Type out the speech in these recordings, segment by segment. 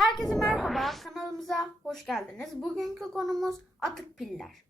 Herkese merhaba, kanalımıza hoş geldiniz. Bugünkü konumuz atık piller.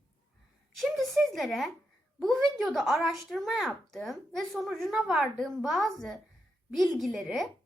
Şimdi sizlere bu videoda araştırma yaptığım ve sonucuna vardığım bazı bilgileri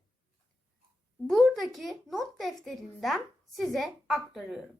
buradaki not defterinden size aktarıyorum.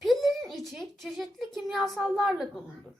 Pillerin içi çeşitli kimyasallarla doludur.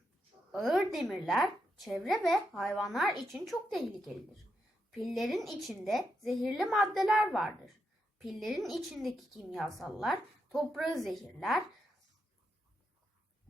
Ağır demirler çevre ve hayvanlar için çok tehlikelidir. Pillerin içinde zehirli maddeler vardır. Pillerin içindeki kimyasallar toprağı zehirler.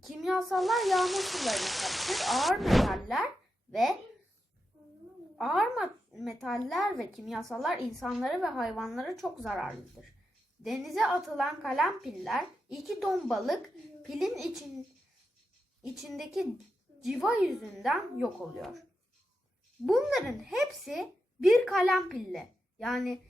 Kimyasallar yağmur sularına karışır. Ağır metaller ve ağır metaller ve kimyasallar insanlara ve hayvanlara çok zararlıdır. Denize atılan kalem piller iki ton balık pilin için içindeki civa yüzünden yok oluyor. Bunların hepsi bir kalem pille. Yani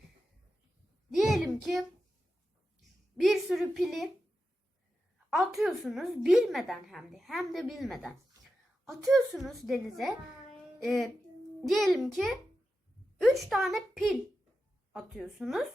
diyelim ki bir sürü pili atıyorsunuz bilmeden hem de hem de bilmeden atıyorsunuz denize. Ee, diyelim ki 3 tane pil atıyorsunuz.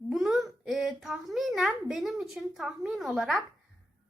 Bunun e, tahminen benim için tahmin olarak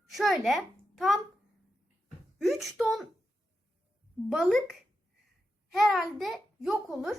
şöyle tam 3 ton balık herhalde yok olur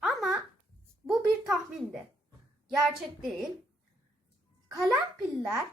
ama bu bir tahmindi. Gerçek değil. Kalem piller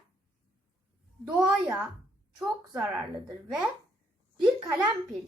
doğaya çok zararlıdır ve bir kalem pil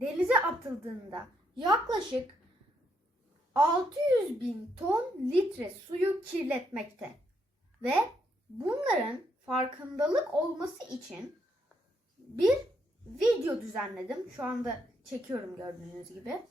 denize atıldığında yaklaşık 600 bin ton litre suyu kirletmekte ve bunların farkındalık olması için bir video düzenledim. Şu anda çekiyorum gördüğünüz gibi.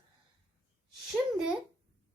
Şimdi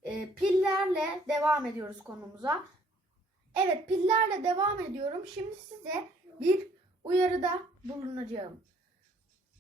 e, pillerle devam ediyoruz konumuza. Evet pillerle devam ediyorum. Şimdi size bir uyarıda bulunacağım.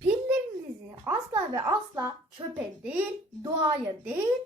Pillerinizi asla ve asla çöpe değil, doğaya değil,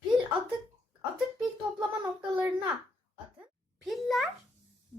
pil atık atık pil toplama noktalarına atın. Piller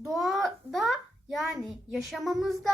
doğada yani yaşamamızda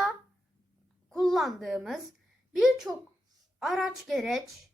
kullandığımız birçok araç gereç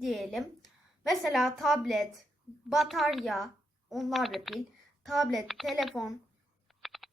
diyelim. Mesela tablet, batarya, onlar da pil, tablet, telefon,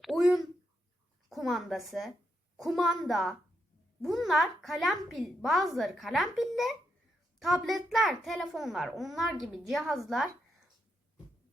oyun kumandası, kumanda. Bunlar kalem pil, bazıları kalem pille, tabletler, telefonlar, onlar gibi cihazlar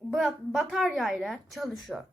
ba- bataryayla çalışıyor.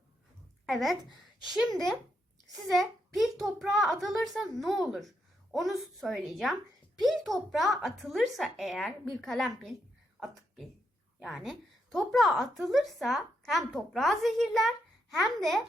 Evet, şimdi size pil toprağa atılırsa ne olur? Onu söyleyeceğim. Pil toprağa atılırsa eğer bir kalem pil, atık pil yani toprağa atılırsa hem toprağı zehirler hem de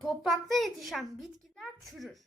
toprakta yetişen bitkiler çürür.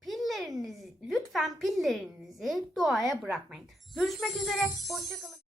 Pillerinizi lütfen pillerinizi doğaya bırakmayın. Görüşmek üzere. Hoşçakalın.